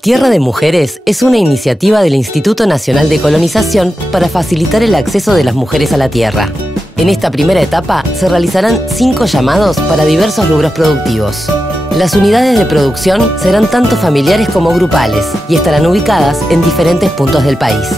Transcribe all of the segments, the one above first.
Tierra de Mujeres es una iniciativa del Instituto Nacional de Colonización para facilitar el acceso de las mujeres a la tierra. En esta primera etapa se realizarán cinco llamados para diversos rubros productivos. Las unidades de producción serán tanto familiares como grupales y estarán ubicadas en diferentes puntos del país.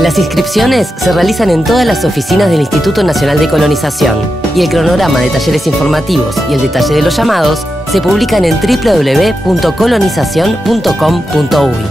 Las inscripciones se realizan en todas las oficinas del Instituto Nacional de Colonización y el cronograma de talleres informativos y el detalle de los llamados se publican en www.colonizacion.com.uy.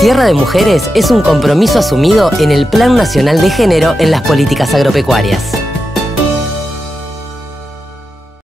Tierra de Mujeres es un compromiso asumido en el Plan Nacional de Género en las Políticas Agropecuarias.